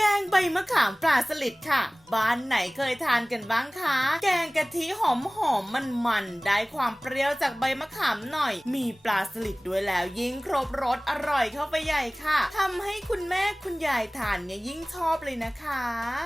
แกงใบมะขามปลาสลิดค่ะ บ้านไหนเคยทานกันบ้างคะ แกงกะทิหอมหอมมันมันๆได้ความเปรี้ยวจากใบมะขามหน่อย มีปลาสลิดด้วยแล้วยิ่งครบรสอร่อยเข้าไปใหญ่ค่ะทำให้คุณแม่คุณยายทานเนี่ยยิ่งชอบเลยนะคะ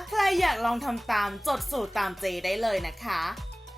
ใครอยากลองทำตามจดสูตรตามเจได้เลยนะคะ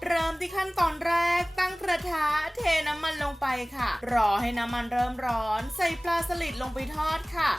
เริ่มที่ขั้นตอนแรกตั้งกระทะเทน้ำมันลงไปค่ะ รอให้น้ำมันเริ่มร้อน ใส่ปลาสลิดลงไปทอดค่ะ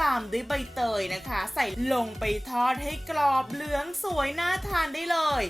ตามด้วยใบเตยนะคะ ใส่ลงไปทอดให้กรอบเหลืองสวยน่าทานได้เลย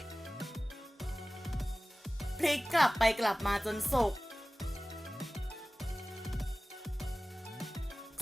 พลิกกลับไปกลับมาจนสุก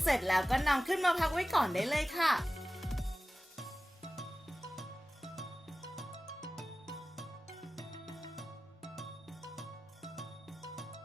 เสร็จแล้วก็นำขึ้นมาพักไว้ก่อนได้เลยค่ะ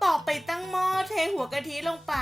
ต่อไปตั้งหม้อเทหัวกะทิลงไป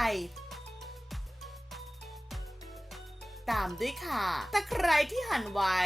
ตามด้วยค่ะตะไคร้ที่หั่นไว้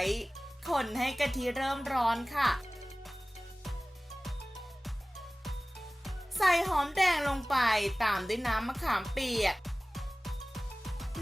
คนให้กะทิเริ่มร้อนค่ะ ใส่หอมแดงลงไปตามด้วยน้ำมะขามเปียก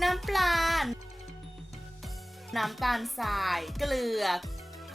น้ำปลา น้ำตาลทราย เกลือ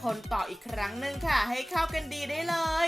คนต่ออีกครั้งหนึ่งค่ะ ให้เข้ากันดีได้เลย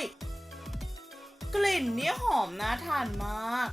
กลิ่นเนี่ยหอมน่าทานมาก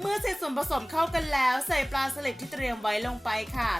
เมื่อเสร็จส่วนผสมเข้ากันแล้ว ใส่ปลาสลิดที่เตรียมไว้ลงไปค่ะ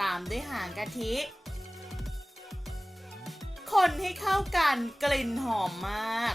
ตามด้วยหางกะทิ คนให้เข้ากันกลิ่นหอมมาก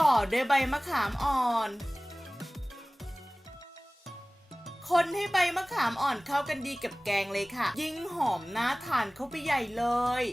ต่อด้วยใบมะขามอ่อน คนให้ใบมะขามอ่อนเข้ากันดีกับแกงเลยค่ะ ยิ่งหอมน่าทานเข้าไปใหญ่เลย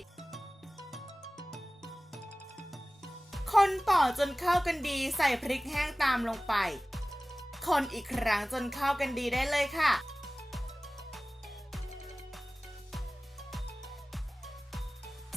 คนต่อจนเข้ากันดีใส่พริกแห้งตามลงไป คนอีกครั้งจนเข้ากันดีได้เลยค่ะ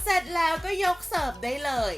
เสร็จแล้วก็ยกเสิร์ฟได้เลย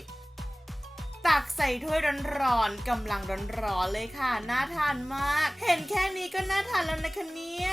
ตักใส่ถ้วยร้อนๆกำลังร้อนๆเลยค่ะ น่าทานมาก เห็นแค่นี้ก็น่าทานแล้วนะคะเนี่ย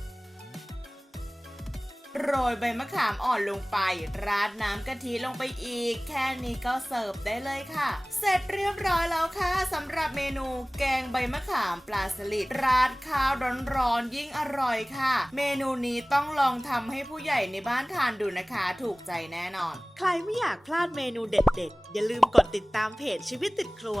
โรยใบมะขามอ่อนลงไป ราดน้ำกะทิลงไปอีก แค่นี้ก็เสิร์ฟได้เลยค่ะ เสร็จเรียบร้อยแล้วค่ะสำหรับเมนูแกงใบมะขามปลาสลิดราดข้าวร้อนๆยิ่งอร่อยค่ะ เมนูนี้ต้องลองทำให้ผู้ใหญ่ในบ้านทานดูนะคะ ถูกใจแน่นอน ใครไม่อยากพลาดเมนูเด็ด ๆ อย่าลืมกดติดตามเพจชีวิตติดครัว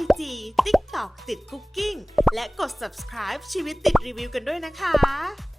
IG TikTok ติดคุกกิ้งและกด subscribe ชีวิตติดรีวิวกันด้วยนะคะ